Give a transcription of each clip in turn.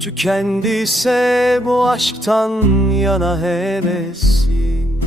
Tükendiyse bu aşktan yana hevesin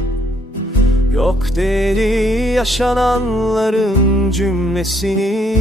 Yok değeri yaşananların cümlesini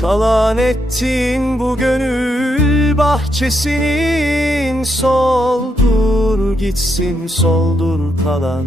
Talan ettin bu gönül bahçesinin Soldur gitsin soldur kalan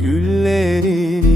güllerini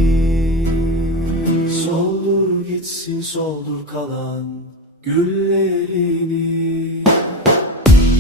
Soldur gitsin soldur kalan güllerini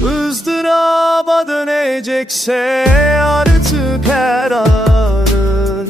ızdıraba dönecekse artık her anın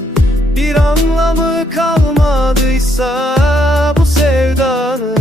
Bir anlamı kalmadıysa bu sevdanın.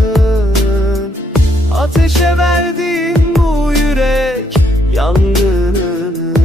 Ateşe verdin bu yürek yangının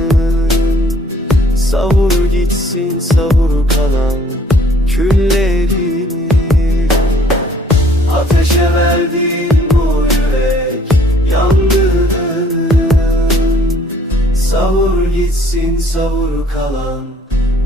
Savur gitsin savur savur kalan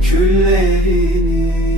küllerini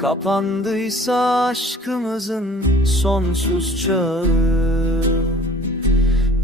Kapandıysa aşkımızın sonsuz çağı.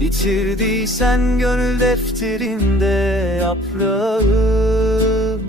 Bitirdiysen gönül defterinde yaprağım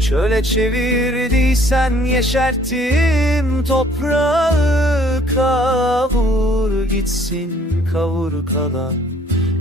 Şöyle çevirdiysen yeşerttim toprağı. Kavur gitsin kavur kalan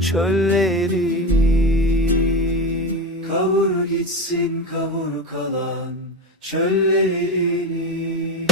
çölleri. Kavur gitsin kavur kalan çöllerini.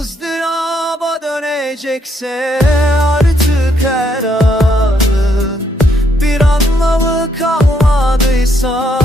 Izdıraba dönecekse artık her anın Bir anlamı kalmadıysa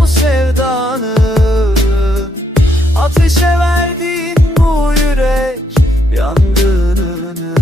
bu sevdanın Ateşe verdin bu yürek yangınını.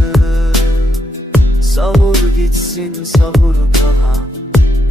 Savur gitsin savur kalan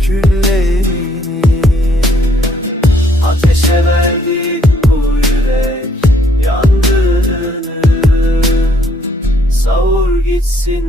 küllerini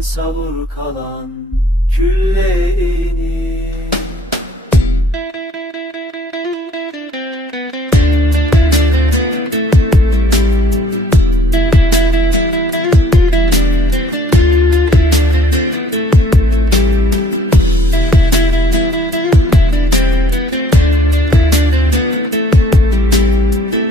Savur kalan küllerini